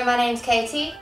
Hello, my name's Katie.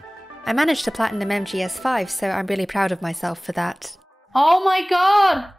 I managed to platinum MGS5, so I'm really proud of myself for that. Oh my god!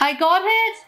I got it!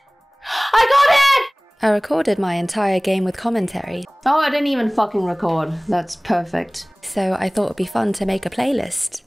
I got it! I recorded my entire game with commentary, Oh, I didn't even fucking record. That's perfect. so I thought it'd be fun to make a playlist.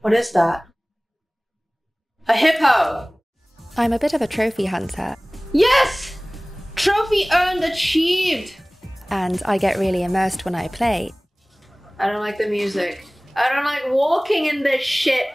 What is that? A hippo! I'm a bit of a trophy hunter, Yes! Trophy earned achieved! and I get really immersed when I play. I don't like the music. I don't like walking in this shit.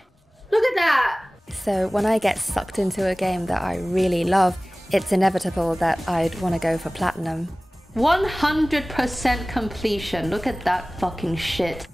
Look at that! So when I get sucked into a game that I really love, it's inevitable that I'd want to go for platinum. 100% completion. Look at that fucking shit.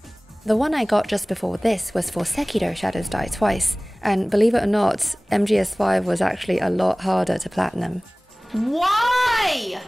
The one I got just before this was for Sekiro Shadows Die Twice, and believe it or not, MGS5 was actually a lot harder to platinum. Why?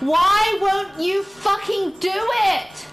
Why won't you fucking do it?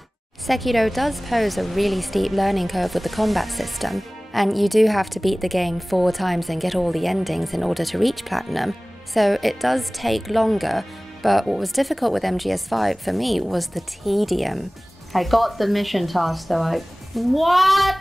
Sekiro does pose a really steep learning curve with the combat system, and you do have to beat the game four times and get all the endings in order to reach platinum, so it does take longer, but what was difficult with MGS5 for me was the tedium. I got the mission task though. I what?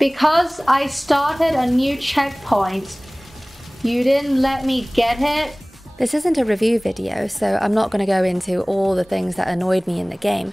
Because I started a new checkpoint, you didn't let me get it. This isn't a review video, so I'm not going to go into all the things that annoyed me in the game.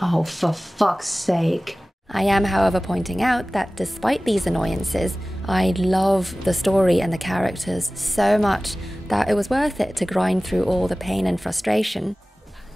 Oh, for fuck's sake! I am, however, pointing out that despite these annoyances, I love the story and the characters so much that it was worth it to grind through all the pain and frustration.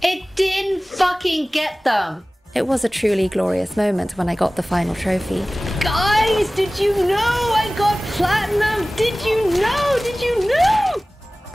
It didn't fucking get them. It was a truly glorious moment when I got the final trophy. Guys, did you know I got platinum? Did you know? Did you know?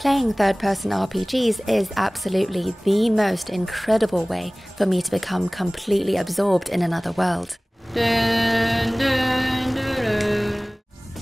Playing third person RPGs is absolutely the most incredible way for me to become completely absorbed in another world. Dun, dun, dun.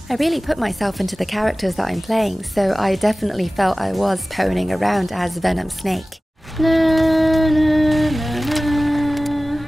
I really put myself into the characters that I'm playing, so I definitely felt I was poning around as Venom Snake. Na, na, na, na.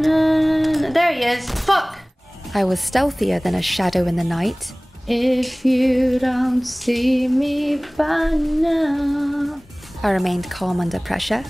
Na, na. There he is. Fuck. I was stealthier than a shadow in the night. If you don't see me by now. I remained calm under pressure.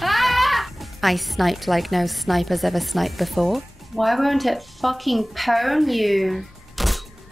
Ah! I sniped like no snipers ever sniped before. Why won't it fucking pwn you?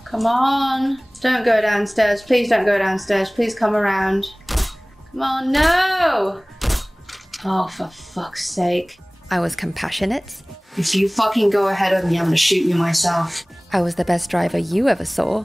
Come on. Don't go downstairs. Please don't go downstairs. Please come around. Come on, no! Oh, for fuck's sake. I was compassionate. If you fucking go ahead of me, I'm gonna shoot you myself. I was the best driver you ever saw.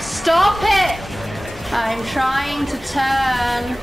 Stop it! I'm trying to turn.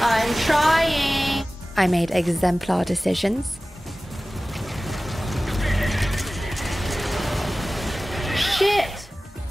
I'm trying. I made exemplar decisions.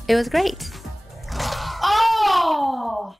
It was great. Oh!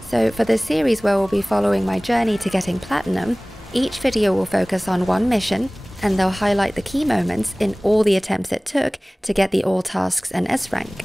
So, for this series where we'll be following my journey to getting platinum, each video will focus on one mission and they'll highlight the key moments in all the attempts it took to get the all tasks and S rank.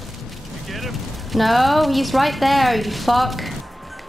No, he's right there, you fuck.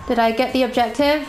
Did I get the objective?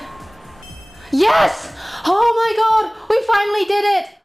Yes! Oh my god, we finally did it!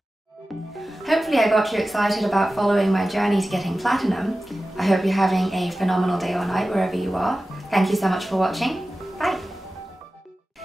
Hopefully, I got you excited about following my journey to getting platinum. I hope you're having a phenomenal day or night wherever you are. Thank you so much for watching. Bye.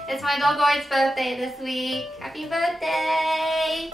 It's my dogoid's birthday this week. Happy birthday!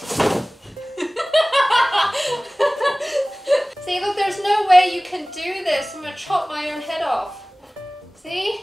See, look, there's no way you can do this. I'm gonna chop my own head off. See?